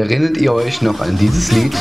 Erinnert ihr euch noch an dieses Lied?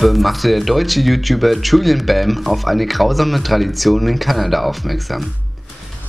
Robbe machte der deutsche YouTuber Julian Bam auf eine grausame Tradition in Kanada aufmerksam.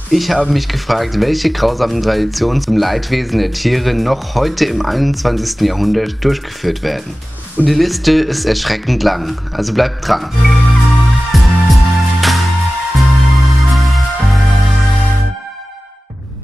Ich habe mich gefragt, welche grausamen Traditionen zum Leidwesen der Tiere noch heute im 21. Jahrhundert durchgeführt werden. Und die Liste ist erschreckend lang, also bleibt dran.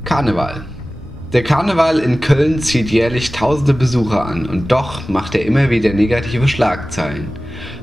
Karneval. Der Karneval in Köln zieht jährlich tausende Besucher an und doch macht er immer wieder negative Schlagzeilen.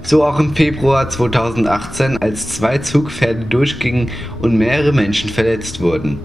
So auch im Februar 2018, als zwei Zugpferde durchgingen und mehrere Menschen verletzt wurden.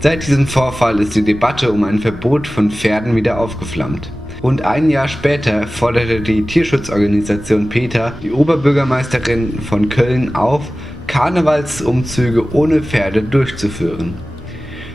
Seit diesem Vorfall ist die Debatte um ein Verbot von Pferden wieder aufgeflammt. Rund ein Jahr später forderte die Tierschutzorganisation PETA die Oberbürgermeisterin von Köln auf, Karnevalsumzüge ohne Pferde durchzuführen.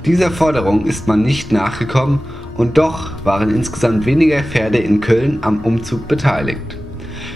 Dieser Forderung ist man nicht nachgekommen und doch waren insgesamt weniger Pferde in Köln am Umzug beteiligt.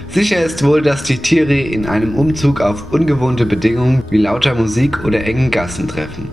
Sicher ist wohl, dass die Tiere in einem Umzug auf ungewohnte Bedingungen wie lauter Musik oder engen Gassen treffen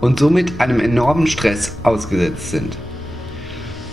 und somit einem enormen Stress ausgesetzt sind.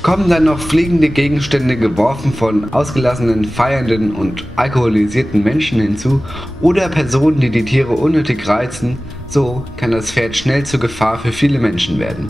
Kommen dann noch fliegende Gegenstände geworfen von ausgelassenen, feiernden und alkoholisierten Menschen hinzu oder Personen, die die Tiere unnötig reizen, so kann das Pferd schnell zur Gefahr für viele Menschen werden.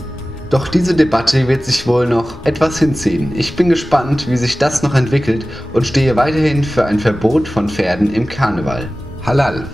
Doch diese Debatte wird sich wohl noch etwas hinziehen. Ich bin gespannt, wie sich das noch entwickelt und stehe weiterhin für ein Verbot von Pferden im Karneval. Halal.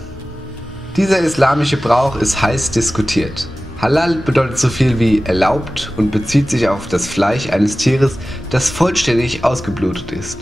Dieser islamische Brauch ist heiß diskutiert. Halal bedeutet so viel wie erlaubt und bezieht sich auf das Fleisch eines Tieres, das vollständig ausgeblutet ist.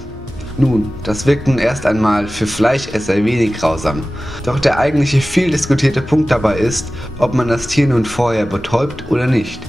Nun, das wirkt nun erst einmal für Fleischesser wenig grausam. Doch der eigentliche viel diskutierte Punkt dabei ist, ob man das Tier nun vorher betäubt oder nicht.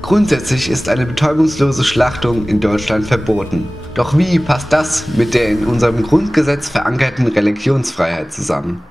Grundsätzlich ist eine betäubungslose Schlachtung in Deutschland verboten. Doch wie passt das mit der in unserem Grundgesetz verankerten Religionsfreiheit zusammen?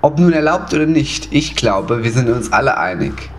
Ob nun erlaubt oder nicht, ich glaube, wir sind uns alle einig.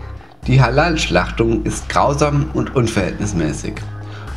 Die Halal-Schlachtung ist grausam und unverhältnismäßig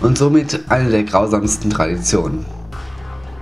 und somit eine der grausamsten Traditionen.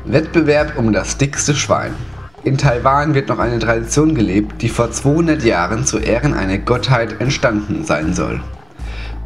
Wettbewerb um das dickste Schwein. In Taiwan wird noch eine Tradition gelebt, die vor 200 Jahren zu Ehren einer Gottheit entstanden sein soll.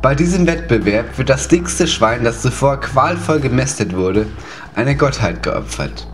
Bei diesem Wettbewerb wird das dickste Schwein, das zuvor qualvoll gemästet wurde, einer Gottheit geopfert.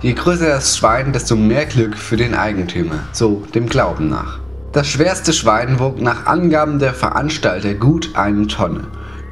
Je größer das Schwein, desto mehr Glück für den Eigentümer, so dem Glauben nach. Das schwerste Schwein wog nach Angaben der Veranstalter gut eine Tonne.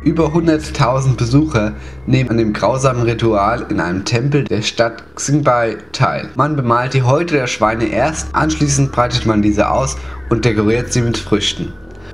Über 100.000 Besucher nehmen an dem grausamen Ritual in einem Tempel der Stadt Xinbai teil. Man bemalt die Häute der Schweine erst, anschließend breitet man diese aus und dekoriert sie mit Früchten.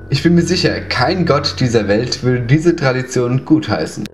Ich bin mir sicher, kein Gott dieser Welt würde diese Tradition gutheißen.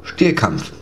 Stierkampf.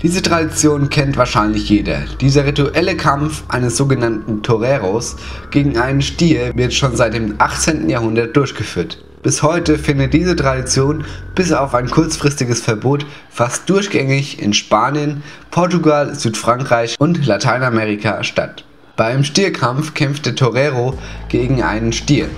Diese Tradition kennt wahrscheinlich jeder. Dieser rituelle Kampf eines sogenannten Toreros gegen einen Stier wird schon seit dem 18. Jahrhundert durchgeführt. Bis heute findet diese Tradition bis auf ein kurzfristiges Verbot fast durchgängig in Spanien, Portugal, Südfrankreich und Lateinamerika statt. Beim Stierkampf kämpft der Torero gegen einen Stier,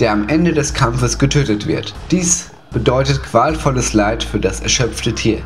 der am Ende des Kampfes getötet wird. Dies bedeutet qualvolles Leid für das erschöpfte Tier.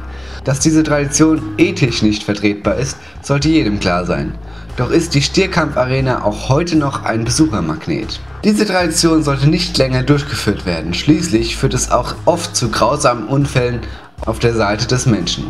Dass diese Tradition ethisch nicht vertretbar ist, sollte jedem klar sein. Doch ist die Stierkampfarena auch heute noch ein Besuchermagnet. Diese Tradition sollte nicht länger durchgeführt werden. Schließlich führt es auch oft zu grausamen Unfällen auf der Seite des Menschen.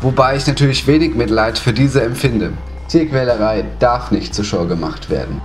Wobei ich natürlich wenig Mitleid für diese empfinde. Tierquälerei darf nicht zur Show gemacht werden.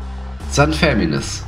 San Fermines.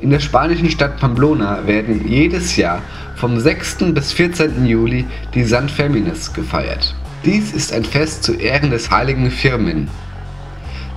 In der spanischen Stadt Pamplona werden jedes Jahr vom 6. bis 14. Juli die San Fermines gefeiert. Dies ist ein Fest zu Ehren des heiligen Firmin.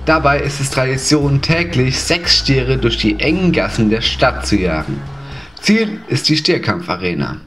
Dabei ist es Tradition, täglich sechs Stiere durch die engen Gassen der Stadt zu jagen. Ziel ist die Stierkampfarena,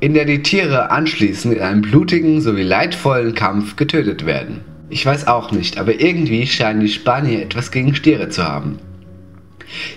in der die Tiere anschließend in einem blutigen sowie leidvollen Kampf getötet werden. Ich weiß auch nicht, aber irgendwie scheinen die Spanier etwas gegen Stiere zu haben.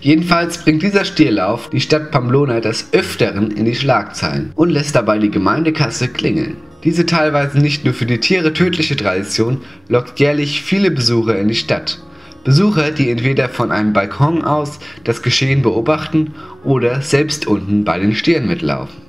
Jedenfalls bringt dieser Stierlauf die Stadt Pamplona des Öfteren in die Schlagzeilen und lässt dabei die Gemeindekasse klingeln. Diese teilweise nicht nur für die Tiere tödliche Tradition lockt jährlich viele Besucher in die Stadt. Besucher, die entweder von einem Balkon aus das Geschehen beobachten oder selbst unten bei den Stieren mitlaufen.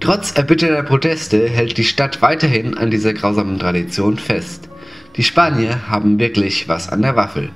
Trotz erbitterter Proteste hält die Stadt weiterhin an dieser grausamen Tradition fest. Die Spanier haben wirklich was an der Waffel.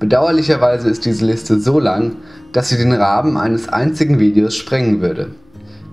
Bedauerlicherweise ist diese Liste so lang, dass sie den Rahmen eines einzigen Videos sprengen würde.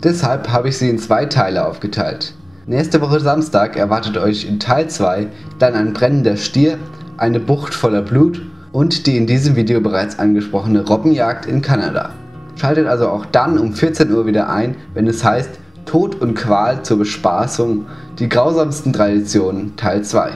Deshalb habe ich sie in zwei Teile aufgeteilt. Nächste Woche Samstag erwartet euch in Teil 2 dann ein brennender Stier, eine Bucht voller Blut und die in diesem Video bereits angesprochene Robbenjagd in Kanada. Schaltet also auch dann um 14 Uhr wieder ein, wenn es heißt Tod und Qual zur Bespaßung, die grausamsten Traditionen Teil 2.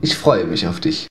Ich freue mich auf dich.